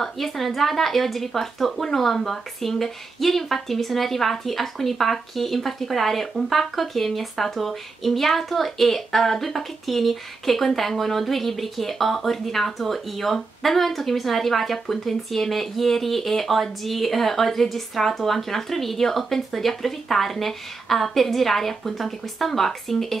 Ciao, io sono Giada e oggi vi porto un nuovo unboxing. Ieri infatti mi sono arrivati alcuni pacchi, in particolare un pacco che mi è stato inviato e uh, due pacchettini che contengono due libri che ho ordinato io. Dal momento che mi sono arrivati appunto insieme ieri e oggi uh, ho registrato anche un altro video, ho pensato di approfittarne uh, per girare appunto anche questo unboxing e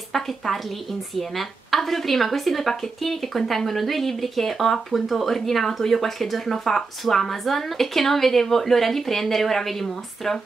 spacchettarli insieme. Apro prima questi due pacchettini che contengono due libri che ho appunto ordinato io qualche giorno fa su Amazon e che non vedevo l'ora di prendere, ora ve li mostro.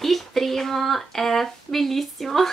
Il primo è bellissimo,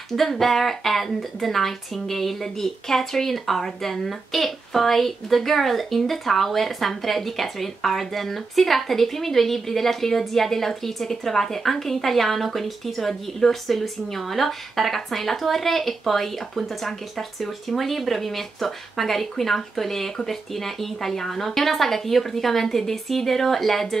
The Bear and the Nightingale di Catherine Arden e poi The Girl in the Tower, sempre di Catherine Arden. Si tratta dei primi due libri della trilogia dell'autrice che trovate anche in italiano con il titolo di L'orso e l'usignolo, La ragazza nella torre e poi appunto c'è anche il terzo e ultimo libro, vi metto magari qui in alto le copertine in italiano. È una saga che io praticamente desidero leggere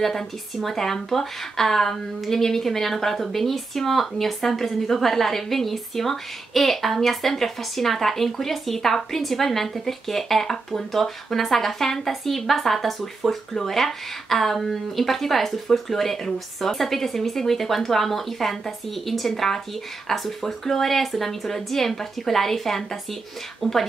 da tantissimo tempo, um, le mie amiche me ne hanno hanno parlato benissimo, ne ho sempre sentito parlare benissimo e uh, mi ha sempre affascinata e incuriosita principalmente perché è appunto una saga fantasy basata sul folklore, um, in particolare sul folklore russo. Sapete se mi seguite quanto amo i fantasy incentrati uh, sul folklore, sulla mitologia in particolare i fantasy un po' di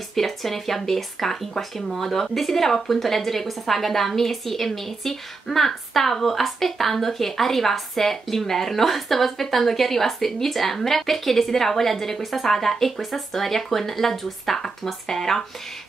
ispirazione fiabesca in qualche modo. Desideravo appunto leggere questa saga da mesi e mesi ma stavo aspettando che arrivasse l'inverno stavo aspettando che arrivasse dicembre perché desideravo leggere questa saga e questa storia con la giusta atmosfera.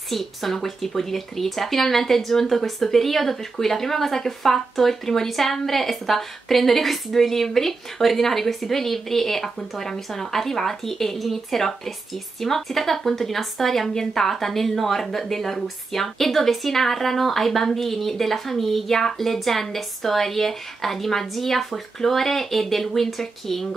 Sì, sono quel tipo di lettrice. Finalmente è giunto questo periodo per cui la prima cosa che ho fatto il primo dicembre è stata prendere questi due libri, ordinare questi due libri e appunto ora mi sono arrivati e li inizierò prestissimo. Si tratta appunto di una storia ambientata nel nord della Russia e dove si narrano ai bambini della famiglia leggende, storie eh, di magia, folklore e del Winter King,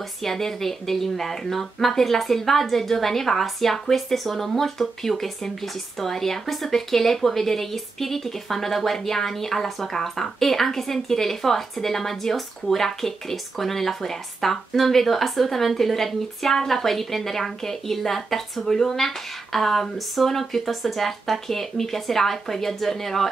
ossia del re dell'inverno. Ma per la selvaggia e giovane Vasia queste sono molto più che semplici storie. Questo perché lei può vedere gli spiriti che fanno da guardiani alla sua casa e anche sentire le forze della magia oscura che crescono nella foresta. Non vedo assolutamente l'ora di iniziarla, poi di prendere anche il terzo volume. Um, sono piuttosto certa che mi piacerà e poi vi aggiornerò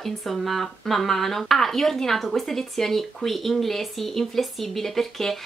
insomma man mano. Ah, io ho ordinato queste edizioni qui inglesi inflessibile perché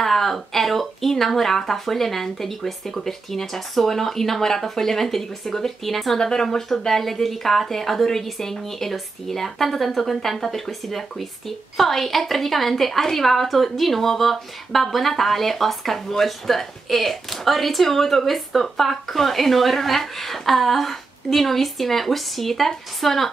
uh, ero innamorata follemente di queste copertine, cioè sono innamorata follemente di queste copertine, sono davvero molto belle, delicate, adoro i disegni e lo stile. Tanto tanto contenta per questi due acquisti. Poi è praticamente arrivato di nuovo Babbo Natale Oscar Bolt e ho ricevuto questo pacco enorme uh, di nuovissime uscite. Sono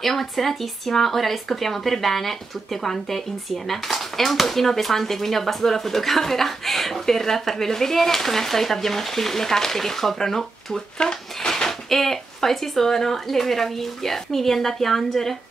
emozionatissima ora le scopriamo per bene tutte quante insieme. È un pochino pesante quindi ho abbassato la fotocamera per farvelo vedere. Come al solito abbiamo qui le carte che coprono tutto. E poi ci sono le meraviglie. Mi viene da piangere.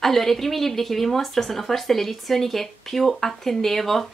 Allora i primi libri che vi mostro sono forse le edizioni che più attendevo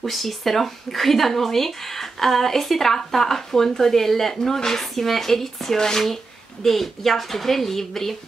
uscissero qui da noi. Uh, e si tratta appunto delle nuovissime edizioni degli altri tre libri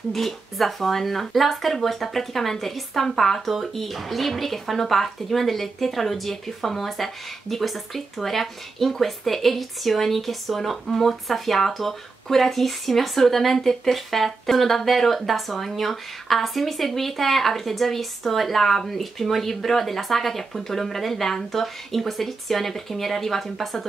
di Zafon. L'Oscar Bolt ha praticamente ristampato i libri che fanno parte di una delle tetralogie più famose di questo scrittore in queste edizioni che sono mozzafiato, curatissime, assolutamente perfette, sono davvero da sogno. Uh, se mi seguite avrete già visto la, il primo libro della saga che è appunto L'ombra del vento in questa edizione perché mi era arrivato in passato,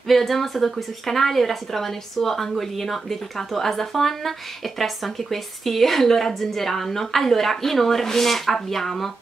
ve l'ho già mostrato qui sul canale, ora si trova nel suo angolino dedicato a Zafon e presto anche questi lo raggiungeranno. Allora, in ordine abbiamo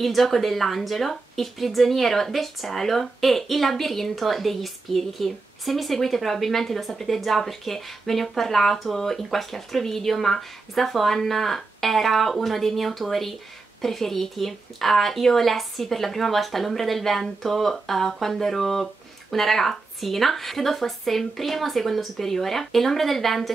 il gioco dell'angelo, il prigioniero del cielo e il labirinto degli spiriti. Se mi seguite probabilmente lo saprete già perché ve ne ho parlato in qualche altro video, ma Zafon era uno dei miei autori preferiti. Uh, io lessi per la prima volta L'ombra del vento uh, quando ero una ragazzina, credo fosse in primo o secondo superiore e L'ombra del vento è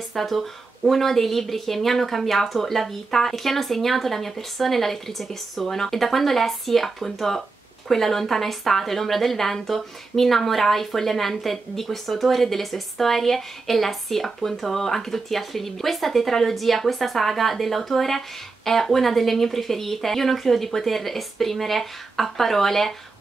stato uno dei libri che mi hanno cambiato la vita e che hanno segnato la mia persona e la lettrice che sono e da quando lessi appunto quella lontana estate, l'ombra del vento, mi innamorai follemente di questo autore delle sue storie e lessi appunto anche tutti gli altri libri. Questa tetralogia, questa saga dell'autore è una delle mie preferite. Io non credo di poter esprimere a parole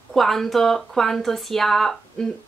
quanto, quanto sia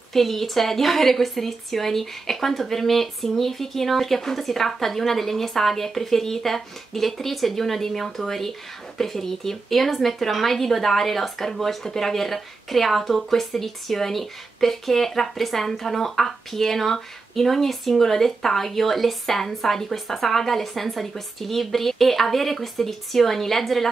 felice di avere queste edizioni e quanto per me significhino perché appunto si tratta di una delle mie saghe preferite di lettrice e di uno dei miei autori preferiti. Io non smetterò mai di lodare l'Oscar Volt per aver creato queste edizioni perché rappresentano appieno in ogni singolo dettaglio l'essenza di questa saga, l'essenza di questi libri e avere queste edizioni, leggere la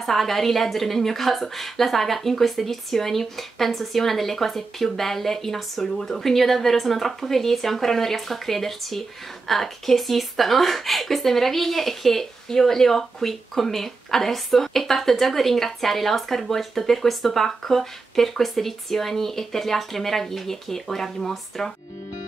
saga, rileggere nel mio caso la saga in queste edizioni penso sia una delle cose più belle in assoluto quindi io davvero sono troppo felice ancora non riesco a crederci uh, che esistano queste meraviglie e che io le ho qui con me adesso e parto già con ringraziare la Oscar Volt per questo pacco, per queste edizioni e per le altre meraviglie che ora vi mostro.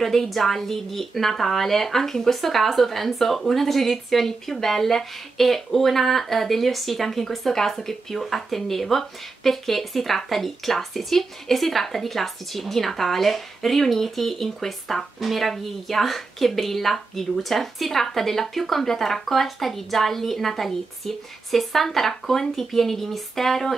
Libro dei gialli di Natale, anche in questo caso penso una delle edizioni più belle e una uh, delle uscite anche in questo caso che più attendevo perché si tratta di classici e si tratta di classici di Natale riuniti in questa meraviglia che brilla di luce. Si tratta della più completa raccolta di gialli natalizi, 60 racconti pieni di mistero,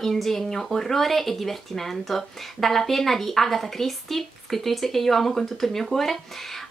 ingegno, orrore e divertimento, dalla penna di Agatha Christie scrittrice che io amo con tutto il mio cuore,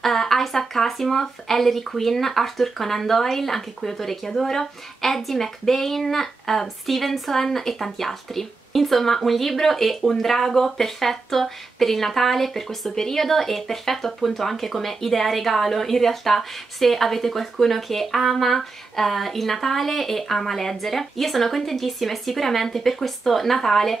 uh, Isaac Asimov, Ellery Quinn, Arthur Conan Doyle, anche qui autore che adoro, Eddie McBain, uh, Stevenson e tanti altri. Insomma un libro e un drago perfetto per il Natale, per questo periodo e perfetto appunto anche come idea regalo in realtà se avete qualcuno che ama uh, il Natale e ama leggere. Io sono contentissima e sicuramente per questo Natale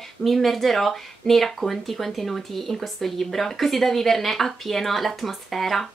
mi immergerò nei racconti contenuti in questo libro così da viverne appieno l'atmosfera.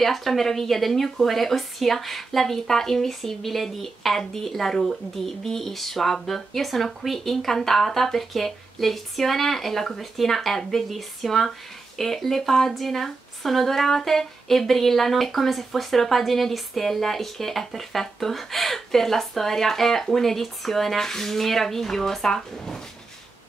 L'altra meraviglia del mio cuore, ossia La vita invisibile di Eddie LaRue di V.E. Schwab. Io sono qui incantata perché l'edizione e la copertina è bellissima e le pagine sono dorate e brillano, è come se fossero pagine di stelle, il che è perfetto per la storia, è un'edizione meravigliosa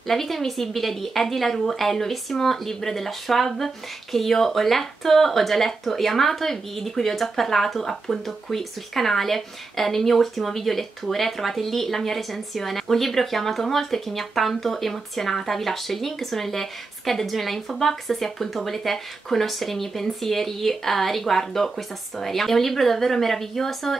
La vita invisibile di Eddie LaRue è il nuovissimo libro della Schwab che io ho letto, ho già letto e amato e vi, di cui vi ho già parlato appunto qui sul canale eh, nel mio ultimo video letture, trovate lì la mia recensione. Un libro che ho amato molto e che mi ha tanto emozionata, vi lascio il link, sono nelle schede giù nella info box se appunto volete conoscere i miei pensieri eh, riguardo questa storia. È un libro davvero meraviglioso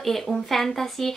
e un fantasy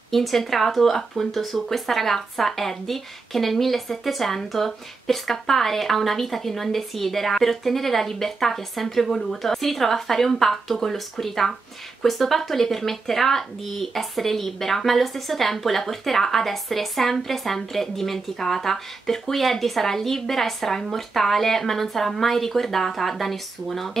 incentrato appunto su questa ragazza Eddie che nel 1700 per scappare a una vita che non desidera, per ottenere la libertà che ha sempre voluto, si ritrova a fare un patto con l'oscurità. Questo patto le permetterà di essere libera, ma allo stesso tempo la porterà ad essere sempre sempre dimenticata, per cui Eddie sarà libera e sarà immortale, ma non sarà mai ricordata da nessuno. E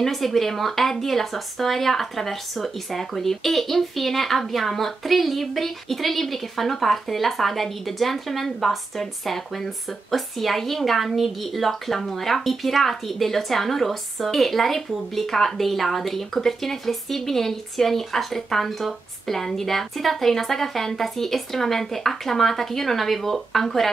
noi seguiremo Eddie e la sua storia attraverso i secoli. E infine abbiamo tre libri, i tre libri che fanno parte della saga di The Gentleman Bastard Sequence, ossia Gli inganni di Locke Lamora, I pirati dell'Oceano Rosso e La Repubblica dei Ladri. Copertine flessibili in edizioni altrettanto splendide. Si tratta di una saga fantasy estremamente acclamata che io non avevo ancora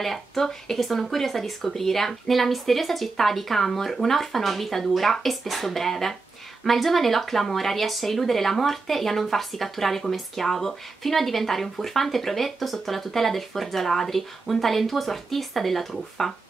letto e che sono curiosa di scoprire. Nella misteriosa città di Camor, un orfano a vita dura e spesso breve ma il giovane Locke Lamora riesce a eludere la morte e a non farsi catturare come schiavo, fino a diventare un furfante provetto sotto la tutela del Forgialadri, un talentuoso artista della truffa.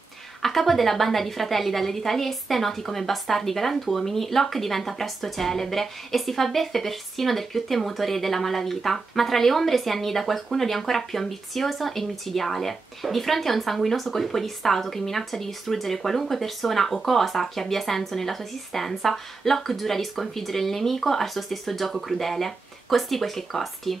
A capo della banda di fratelli dalle dita leste, noti come bastardi galantuomini, Locke diventa presto celebre e si fa beffe persino del più temuto re della malavita. Ma tra le ombre si annida qualcuno di ancora più ambizioso e micidiale. Di fronte a un sanguinoso colpo di stato che minaccia di distruggere qualunque persona o cosa che abbia senso nella sua esistenza, Locke giura di sconfiggere il nemico al suo stesso gioco crudele costi quel che costi.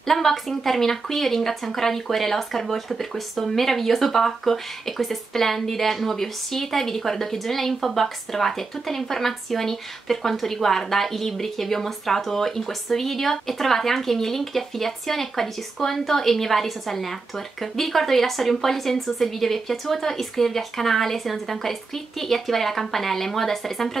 L'unboxing termina qui, io ringrazio ancora di cuore la Oscar Volt per questo meraviglioso pacco e queste splendide nuove uscite, vi ricordo che giù nella info box trovate tutte le informazioni per quanto riguarda i libri che vi ho mostrato in questo video e trovate anche i miei link di affiliazione codici sconto e i miei vari social network. Vi ricordo di lasciare un pollice in su se il video vi è piaciuto, iscrivervi al canale se non siete ancora iscritti e attivare la campanella in modo da essere sempre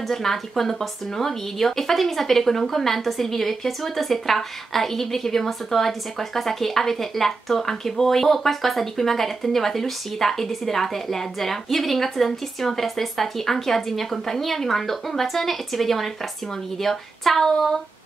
aggiornati quando posto un nuovo video e fatemi sapere con un commento se il video vi è piaciuto, se tra eh, i libri che vi ho mostrato oggi c'è qualcosa che avete letto anche voi o qualcosa di cui magari attendevate l'uscita e desiderate leggere. Io vi ringrazio tantissimo per essere stati anche oggi in mia compagnia, vi mando un bacione e ci vediamo nel prossimo video. Ciao!